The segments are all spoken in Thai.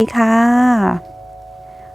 ดีค่ะ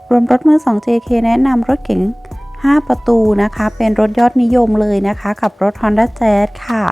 รวมรถมือ 2 JK แนะนำรถเก๋ง 5 ประตูนะคะ เป็นรถยอดนิยมเลยนะคะ กับรถ Honda Jazz ค่ะ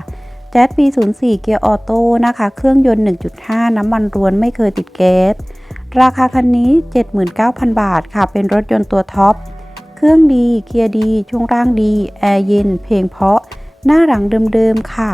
Jazz B04 เกียร์ออโต้นะคะ เครื่องยนต์ 1.5 น้ำมันรวนไม่เคยติดแก๊ส ราคาคันนี้ 79,000 บาทค่ะ เป็นรถยนต์ตัวท็อป เครื่องดี เกียร์ดี ช่วงล่างดี แอร์เย็น เพลงเพราะ หน้าหลังเดิมๆค่ะ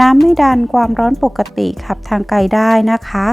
น้ำไม่ดัน ความร้อนปกติ ขับทางไกลได้นะคะ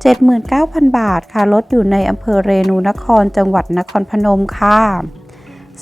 79,000 บาทค่ะ รถอยู่ในอำเภอเรนูนคร จังหวัดนครพนมค่ะ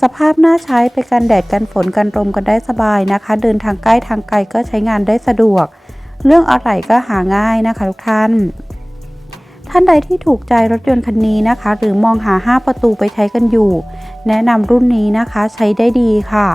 สภาพน่าใช้ไปกันแดดกันฝนกันลมกันได้สบายนะคะ เดินทางใกล้ทางไกลก็ใช้งานได้สะดวก เรื่องอะไรก็หาง่ายนะคะทุกท่าน ท่านใดที่ถูกใจรถยนต์คันนี้นะคะ หรือมองหา 5 ประตูไปใช้กันอยู่ แนะนำรุ่นนี้นะคะใช้ได้ดีค่ะ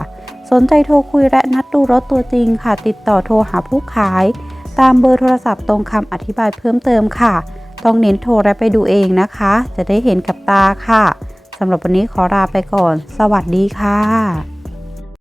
สนใจโทรคุยและนัดดูรถตัวจริงค่ะ ติดต่อโทรหาผู้ขาย ตามเบอร์โทรศัพท์ตรงคำอธิบายเพิ่มเติมค่ะ ต้องเน้นโทรและไปดูเองนะคะ จะได้เห็นกับตาค่ะสำหรับวันนี้ขอลาไปก่อน สวัสดีค่ะ